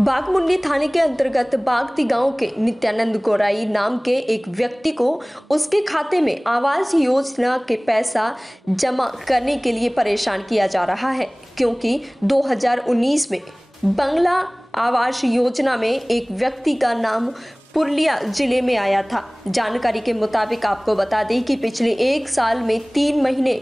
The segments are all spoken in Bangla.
बागमुंडी थाने के अंतर्गत बागती गाँव के नित्यानंद गोराई नाम के एक व्यक्ति को उसके खाते में आवास योजना के पैसा जमा करने के लिए परेशान किया जा रहा है, क्योंकि 2019 में बंगला आवास योजना में एक व्यक्ति का नाम पुरलिया ज़िले में आया था। जानकारी के मुताबिक आपको बता दें कि पिछले एक साल में तीन महीने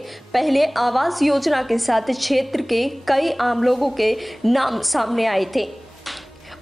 पहले आवास योजना के साथ क्षेत्र के कई आम लोगों के नाम सामने आए थे।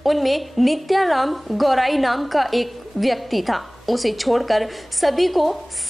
उनमें नित्याराम गौराई नाम का एक व्यक्ति था। उसे छोड़कर सभी को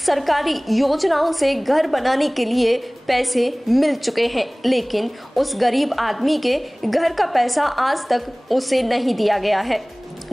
सरकारी योजनाओं से घर बनाने के लिए पैसे मिल चुके हैं, लेकिन उस गरीब आदमी के घर का पैसा आज तक उसे नहीं दिया गया है,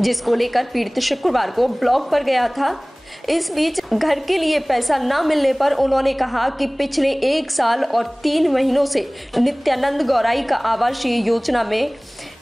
जिसको लेकर पीड़ित शुक्रवार को ब्लॉक पर गया था। इस बीच घर के लिए पैसा न मिलने पर उन्होंने कहा कि पिछले एक साल और तीन महीनों से नित्यानंद गौराई का आवासीय योजना में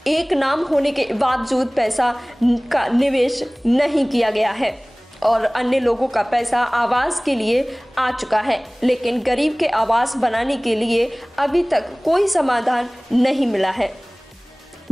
एक नाम होने के बावजूद पैसा का निवेश नहीं किया गया है और अन्य लोगों का पैसा आवास के लिए आ चुका है। लेकिन गरीब के आवास बनाने के लिए अभी तक कोई समाधान नहीं मिला है।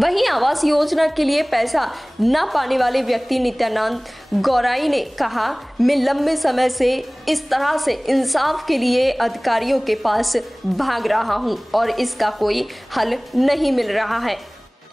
वहीं आवास योजना के लिए पैसा न पाने वाले व्यक्ति नित्यानंद गौराई ने कहा, मैं लंबे समय से इस तरह से इंसाफ के लिए अधिकारियों के पास भाग रहा हूँ और इसका कोई हल नहीं मिल रहा है।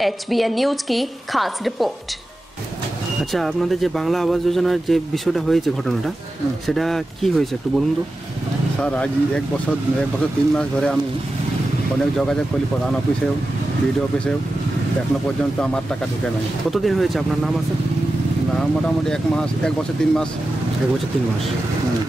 एच न्यूज की खास रिपोर्ट আচ্ছা আপনাদের যে বাংলা আবাস যোজনার যে বিষয়টা হয়েছে ঘটনাটা সেটা কি হয়েছে একটু বলুন তো স্যার আজ এক বছর এক বছর তিন মাস ধরে আমি অনেক যোগাযোগ করি প্রধান অফিসেও বিডিও অফিসেও এখনো পর্যন্ত আমার টাকা ঢুকে নাই কতদিন হয়েছে আপনার নাম আছে না মোটামুটি এক মাস এক বছর তিন মাস এক বছর তিন মাস হুম।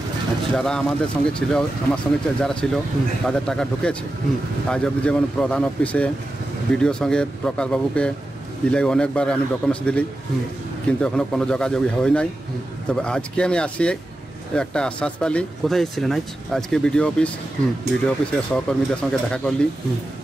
যারা আমাদের সঙ্গে ছিল আমার সঙ্গে যে- যারা ছিল তাদের টাকা ঢুকেছে হুম। আজ অবধি যেমন প্রধান অফিসে বিডিওর সঙ্গে প্রকাশবাবুকে দিলে অনেকবার আমি ডকুমেন্টস দিলি। কিন্তু এখনও কোনো যোগাযোগ হয় নাই। তবে আজকে আমি আসি একটা আশ্বাস পালি। কোথায় এসেছিলেন আজ? আজকে বিডিও অফিস। বিডিও অফিসের সহকর্মীদের সঙ্গে দেখা করলি।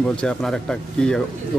বলছে আপনার একটা কি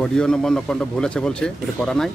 অডিও নম্বর কোনটা ভুল আছে? বলছে ওটা করা নাই।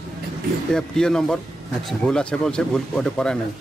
এফটিও নম্বর আচ্ছা। ভুল আছে বলছে ভুল ওটা করা নাই।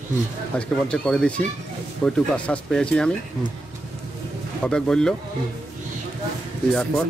আজকে বলছে করে দিছি। ওইটুকু আশ্বাস পেয়েছি আমি। হবে বলল। এরপর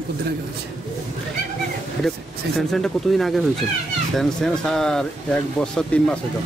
এটা স্যাংশনটা কতদিন আগে হয়েছে? স্যানসেন স্যার এক বছর তিন মাস হতো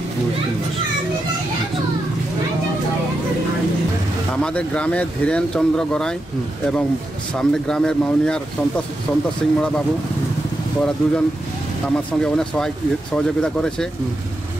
তিন মাস। আমাদের গ্রামের ধীরেন চন্দ্র গড়াই এবং সামনে গ্রামের মাউনিয়ার সন্তোষ সন্তোষ সিং মোড়া বাবু ওরা দুজন আমার সঙ্গে অনেক সহায় সহযোগিতা করেছে।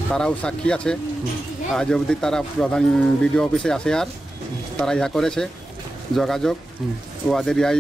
তারাও সাক্ষী আছে। আজ অবধি তারা প্রধান বিডিও অফিসে আসে আর। তারা ইহা করেছে। যোগাযোগ। ওদের ইয়াই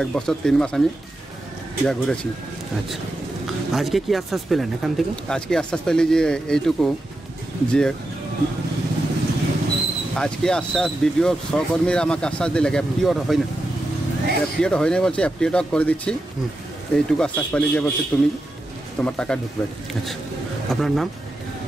এক বছর তিন মাস আমি ইয়া ঘুরেছি। আচ্ছা। আজকে কি আশ্বাস পেলেন এখান থেকে? আজকে আশ্বাস পেলি যে এইটুকু যে আজকে আশ্বাস বিডিও সহকর্মীরা আমাকে আশ্বাস দিলে এফটিওটা হয় না এফটিওটা হয় না বলছে এফটিওটা করে দিচ্ছি। এইটুকু আশ্বাস পেলি যে বলছে তুমি তোমার টাকা ঢুকবে। আচ্ছা। আপনার নাম?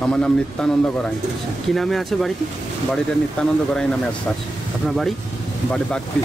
আমার নাম নিত্যানন্দ গড়াই। কি নামে আছে বাড়িতে বাড়িটা নিত্যানন্দ গড়াই নামে আশ্বাস। আপনার বাড়ি? বাড়ি বাগতি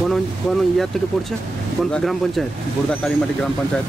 কোন কোন ইয়ার থেকে পড়ছে? কোন গ্রাম পঞ্চায়েত? বুর্দা কালীমাটি গ্রাম পঞ্চায়েত।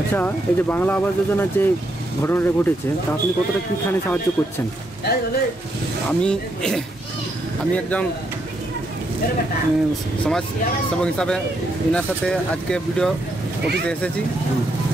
আচ্ছা এই যে বাংলা আবাস যোজনার যে ঘটনাটা ঘটেছে তা আপনি কতটা কীখানে সাহায্য করছেন? আমি আমি একজন সমাজ সেবক হিসাবে এনার সাথে আজকে ভিডিও অফিসে এসেছি।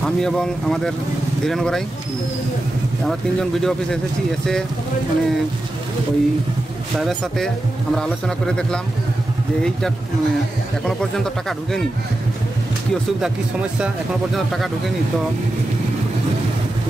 আমি এবং আমাদের ধীরেন গড়াই। আমরা তিনজন ভিডিও অফিসে এসেছি। এসে মানে ওই সাহেবের সাথে আমরা আলোচনা করে দেখলাম। যে এইটা মানে এখনও পর্যন্ত টাকা ঢুকেনি। কী অসুবিধা কী সমস্যা এখনও পর্যন্ত টাকা ঢুকেনি। তো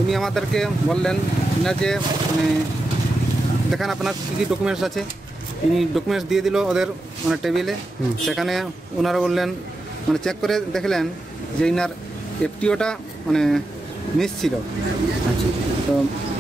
উনি আমাদেরকে বললেন না যে মানে দেখেন আপনার কী কী ডকুমেন্টস আছে। ইনি ডকুমেন্টস দিয়ে দিল ওদের মানে টেবিলে সেখানে ওনারা বললেন মানে চেক করে দেখলেন যে ইনার এফটিওটা মানে মিস ছিল। আচ্ছা। তো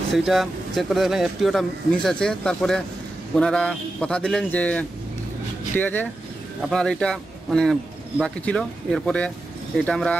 সেইটা চেক করে দেখলেন এফটিওটা মিস আছে। তারপরে ওনারা কথা দিলেন যে ঠিক আছে? আপনার এইটা মানে বাকি ছিল। এরপরে এটা আমরা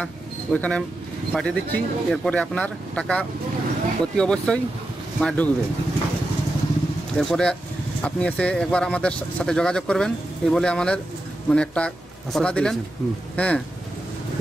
ওইখানে পাঠিয়ে দিচ্ছি। এরপরে আপনার টাকা অতি অবশ্যই মানে ঢুকবে। এরপরে আপনি এসে একবার আমাদের সাথে যোগাযোগ করবেন। এই বলে আমাদের মানে একটা কথা দিলেন। হ্যাঁ।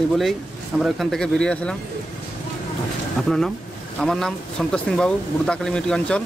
এই বলেই আমরা ওইখান থেকে বেরিয়ে আসলাম। আপনার নাম? আমার নাম সন্তোষ সিং বাবু বুর্দাকালী মিটি অঞ্চল।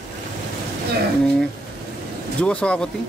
যুব সভাপতি।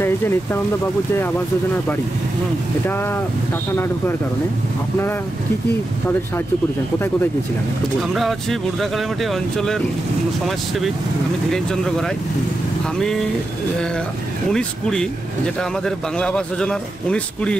আচ্ছা এই যে নিত্যানন্দ বাবু যে আবাস যোজনার বাড়ি এটা টাকা না ঢোকার কারণে আপনারা কি কি তাদের সাহায্য করেছেন? কোথায় কোথায় গিয়েছিলেন? আমরা আছি বুর্দা কালামাটি অঞ্চলের সমাজসেবী আমি ধীরেন চন্দ্র গড়াই আমি উনিশ কুড়ি, যেটা আমাদের বাংলা আবাস যোজনার উনিশ কুড়ি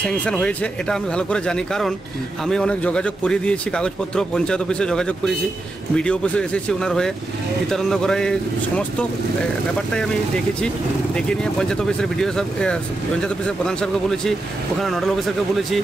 স্যাংশন হয়েছে, এটা আমি ভালো করে জানি। কারণ আমি অনেক যোগাযোগ করিয়ে দিয়েছি, কাগজপত্র, পঞ্চায়েত অফিসে যোগাযোগ করেছি, বিডিও অফিসে এসেছি, ওনার হয়ে নিত্যানন্দ গড়াইয়ের সমস্ত ব্যাপারটাই আমি দেখেছি। দেখে নিয়ে পঞ্চায়েত অফিসের বিডিও সাহেব পঞ্চায়েত অফিসের প্রধান সাহেবকে বলেছি, ওখানে নোডাল অফিসারকে বলেছি,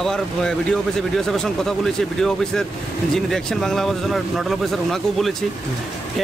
আবার বিডিও অফিসে বিডিও সাহেবের সঙ্গে কথা বলেছি, বিডিও অফিসের যিনি দেখছেন বাংলা আবাস যোজনার নোডাল অফিসার, ওনাকেও বলেছি।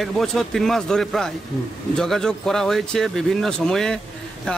এক বছর তিন মাস ধরে প্রায় যোগাযোগ করা হয়েছে বিভিন্ন সময়ে।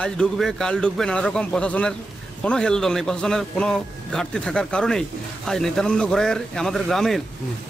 আজ ঢুকবে, কাল ঢুকবে, নানা রকম প্রশাসনের কোনো হেলদল নেই, প্রশাসনের কোনো ঘাটতি থাকার কারণেই আজ নিত্যানন্দ ঘরের আমাদের গ্রামের,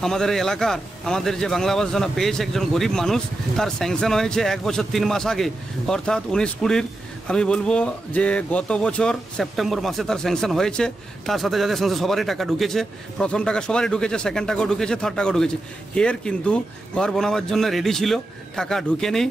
আমাদের এলাকার, আমাদের যে বাংলা আবাস যোজনা পেয়েছে একজন গরিব মানুষ, তার স্যাংশন হয়েছে এক বছর তিন মাস আগে। অর্থাৎ উনিশ কুড়ির, আমি বলব যে গত বছর সেপ্টেম্বর মাসে তার স্যাংশন হয়েছে, তার সাথে যাদের স্যাংশন সবারই টাকা ঢুকেছে, প্রথম টাকা সবারই ঢুকেছে সেকেন্ড টাকাও ঢুকেছে থার্ড টাকাও ঢুকেছে। এর কিন্তু ঘর বানাবার জন্য রেডি ছিল, টাকা ঢুকেনি।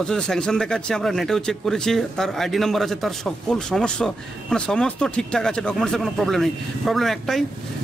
অথচ স্যাংশন দেখাচ্ছে, আমরা নেটেও চেক করেছি, তার আইডি নাম্বার আছে, তার সকল সমস্ত মানে সমস্ত ঠিকঠাক আছে ডকুমেন্টসের কোনো প্রবলেম নেই। প্রবলেম একটাই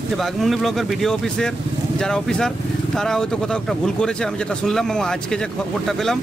যে বাঘমুন্ডি ব্লকের বিডিও অফিসের যারা অফিসার তারা হয়তো কোথাও একটা ভুল করেছে, আমি যেটা শুনলাম, এবং আজকে যে খবরটা পেলাম,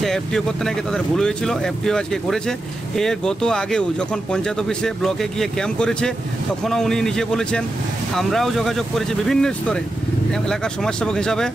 যে এফটিও করতে নাকি তাদের ভুল হয়েছিল এফটিও আজকে করেছে। এর গত আগেও যখন পঞ্চায়েত অফিসে ব্লকে গিয়ে ক্যাম্প করেছে, তখনও উনি নিজে বলেছেন, আমরাও যোগাযোগ করেছি বিভিন্ন স্তরে, এলাকার সমাজসেবক হিসাবে।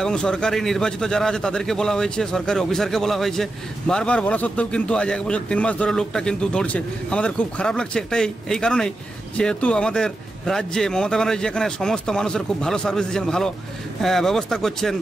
এবং সরকারি নির্বাচিত যারা আছে তাদেরকে বলা হয়েছে, সরকারি অফিসারকে বলা হয়েছে। বারবার বলা সত্ত্বেও কিন্তু আজ এক বছর, তিন মাস ধরে লোকটা কিন্তু দৌড়ছে। আমাদের খুব খারাপ লাগছে একটাই, এই কারণেই যেহেতু আমাদের রাজ্যে মমতা ব্যানার্জি যেখানে সমস্ত মানুষের খুব ভালো সার্ভিস দিচ্ছেন, ভালো ব্যবস্থা করছেন,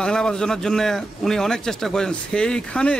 বাংলা ভাষা জানার জন্য উনি অনেক চেষ্টা করেন সেইখানে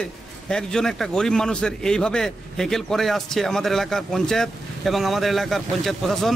একজন একটা গরিব মানুষের এইভাবে হেকেল করে আসছে আমাদের এলাকার পঞ্চায়েত। এবং আমাদের এলাকার পঞ্চায়েত প্রশাসন,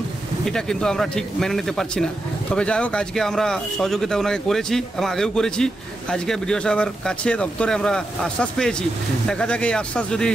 এটা কিন্তু আমরা ঠিক মেনে নিতে পারছি না। তবে যাই হোক, আজকে আমরা সহযোগিতা ওনাকে করেছি এবং আগেও করেছি। আজকে বিডিও সাহেবের কাছে, দপ্তরে আমরা আশ্বাস পেয়েছি। দেখা যাক এই আশ্বাস যদি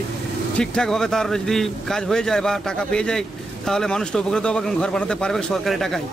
ঠিকঠাকভাবে তার যদি কাজ হয়ে যায় বা টাকা পেয়ে যায়, তাহলে মানুষটা উপকৃত হবে এবং ঘর বানাতে পারবে সরকারি টাকায়।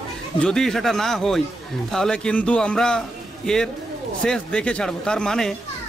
যদি সেটা না হয়, তাহলে কিন্তু আমরা এর শেষ দেখে ছাড়বো। তার মানে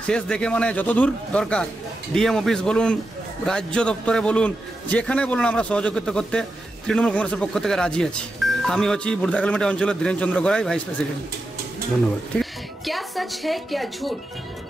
শেষ দেখে মানে যতদূর দরকার। ডিএম অফিস বলুন রাজ্য দপ্তরে বলুন যেখানে বলুন আমরা সহযোগিতা করতে তৃণমূল কংগ্রেসের পক্ষ থেকে রাজি আছি আমি হচ্ছি বুর্দাকালমেটি অঞ্চলের ধীরেন চন্দ্র গড়াই ভাইস প্রেসিডেন্ট ধন্যবাদ ঠিক क्या सच है क्या झूठ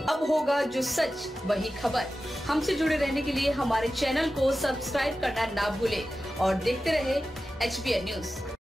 अब होगा जो सच वही खबर हमसे जुड़े रहने के लिए हमारे चैनल को सब्सक्राइब करना ना भूलें और देखते रहे एच न्यूज